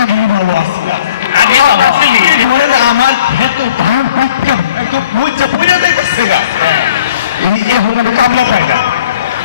আগে ভালো আসলাম আগে ভালো ছিলি? আমার ক্ষেত ধান পাইতাম একটু বুঝছে যাইতেছে এই কামলা পাই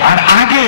আর আগে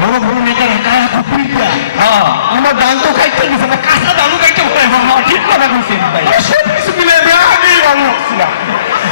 বড় বড় নেতারা কুপিটা হ্যাঁ। আমার ধান তো খাইতে গেছে না কাঁচা ধানও খাইতে পারে না। ঠিক কথা বলছেন ভাই। সব কিছু মিলে আগেই ভালো আসছিলাম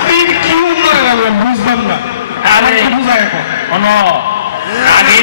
এই কি উন্নয়ন হবে বুঝলাম না। আরে বুঝায় এখন?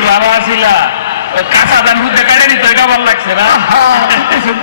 ভালো আছিলা ওই কাঁচা ধান কাটে নিত এটা ভালো লাগছে না হ্যাঁ,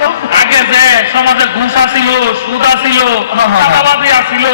তো? আগে যে সমাজে ঘুষ আসিল সুদ আসিল হ্যাঁ, হ্যাঁ। চাঁদাবাজি আসিল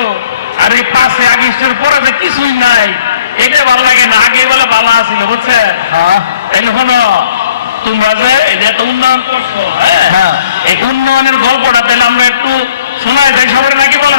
আর এই পাশে পরে যে কিছুই নাই এটা ভালো লাগে না আগে বলে আসিল বুঝছে হ্যাঁ তোমরা যে যে এত উন্নয়ন করছ হ্যাঁ হ্যাঁ। এই উন্নয়নের গল্পটা তাহলে আমরা একটু শোনাই যাই সবাই নাকি বলো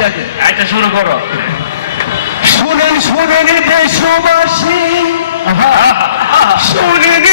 আগে আচ্ছা শুরু করো শুনেন শুনেন দেশবাসী। শুনেন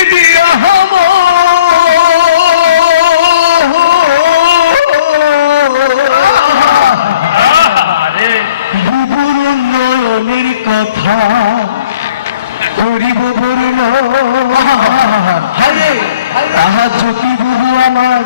তাহা যদি বুবু আমার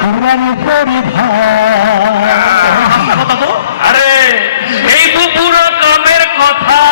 পুরাণ পরিভার আরে এই কামের কথা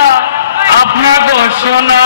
আপনাকে শোনা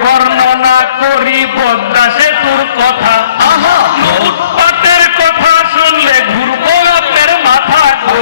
বর্ণনা করি পদ্মা সেতুর কথা আহা উৎপাতের কথা শুনলে ঘুরবো আপনার মাথা গো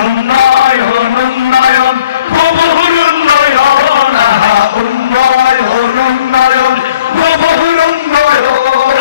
উন্নয়ন উন্নয়ন বুবুর উন্নয়ন আহা উন্নয়ন উন্নয়ন বুবুর উন্নয়ন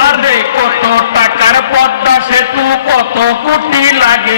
আরে কত টাকার পদ্মা সেতু কত কোটি লাগে?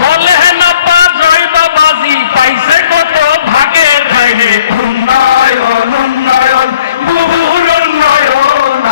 বলে না পা জয় বাবাজি পাইছে কত ভাগের ভাগে? উন্নয়ন উন্নয়ন বুবুর উন্নয়ন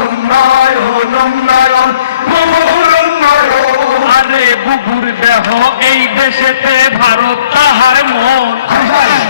উন্নয়ন উন্নয়ন বুবুর উন্নয়ন। আরে বুবুর দেহ এই দেশেতে ভারত তাহার মন।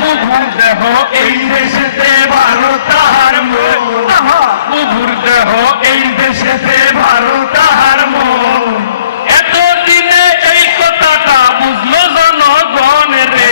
বুবুর দেহ এই দেশেতে ভারত তাহার মন। বুবুর দেহ এই দেশেতে ভারত তাহার মন এতদিনে এই কথাটা বুঝলো জনগণ রে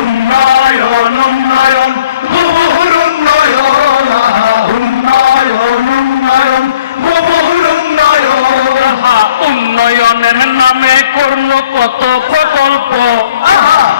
উন্নয়ন উন্নয়ন বুবুর উন্নয়ন আহা উন্নয়ন উন্নয়ন বুবুর উন্নয়ন আহা, উন্নয়নের নামে করল কত প্রকল্প?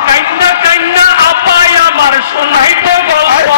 কান্না কান্না আপাই আমার শোনাই তো গল্প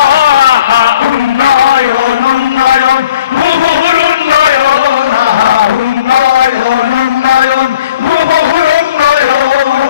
উন্নয়ন উন্নয়ন বুবুর উন্নয়ন। উন্নয়ন উন্নয়ন উন্নয়ন।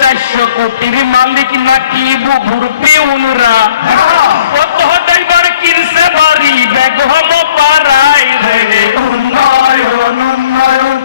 চারশো কোটির মালিক নাকি পিউনরা? কত কিনছে বাড়ি, ব্যাগ হব পাড়াই রে। উন্নয়ন উন্নয়ন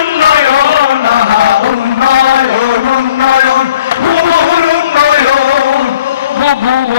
উন্নয়ন।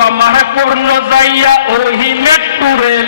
আমার করল যাইয়া ওহি মেট্রো রেল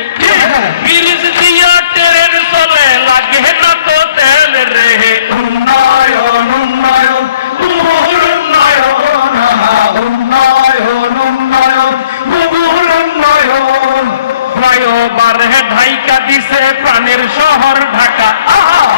ব্রিজ দিয়া ট্রেন চলে লাগে না তো তেল রে উন্নয়ন উন্নয়ন বুবুর উন্নয়ন আহা উন্নয়ন উন্নয়ন বুবুর উন্নয়ন ফ্লাইওভার হে ঢাইকা দিছে প্রাণের শহর ঢাকা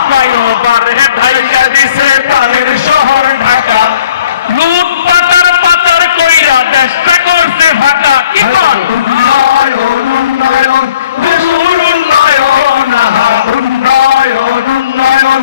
ফ্লাইওভার হে ঢাইকা দিছে প্রাণের শহর ঢাকা। লুট পাতার পাতার কইরা দেশটা করছে ফাঁকা। কি কর? উন্নয়ন উন্নয়ন উন্নয়ন উন্নয়ন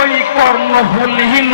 ওই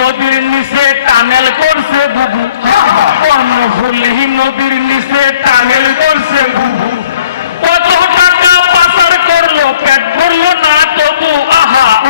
নদীর নিচে টানেল করছে বুবু। কর্ণফুলি নদীর নিচে টানেল করছে বুবু। কত টাকা পাচার করল পেট ভরলো না তবু।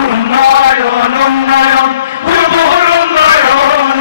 উন্নয়ন উন্নয়ন বুবুর উন্নয়ন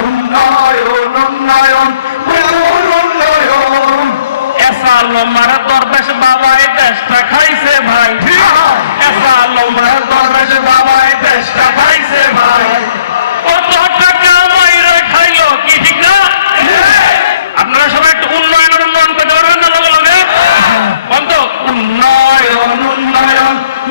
উন্নয়ন উন্নয়ন বুবুর উন্নয়ন এসালোমার দরবেশ বাবাই দেশটা খাইছে ভাই এসালোমার দরবেশ বাবাই দেশটা খাইছে ভাই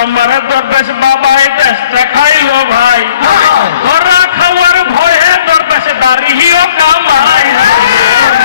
तुम्हारे तो बस बाबा है सखाई लो भाई। हाँ। और राखवर भोय है तो बस दारी ही हो काम आए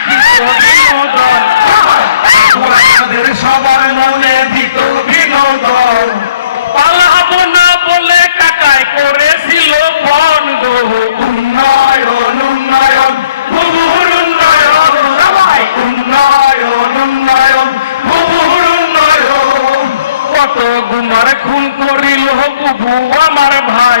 গুমার খুন করিল বুবু আমার ভাই।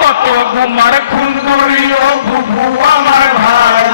কত গুমার খুন করিল বুবু আমার ভাই।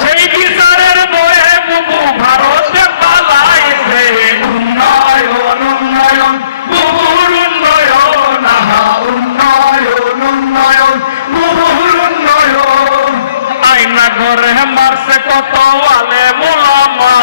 সেই বিচারের বয়ে বুবু ভারতে পালাইছে। উন্নয়ন উন্নয়ন বুবুর উন্নয়ন আহা উন্নয়ন উন্নয়ন বুবুর উন্নয়ন। আইনা ঘরে মারছে কত আলে মোলামা।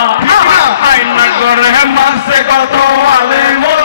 আইনা ঘরে মারছে মাসে কত আলে মোর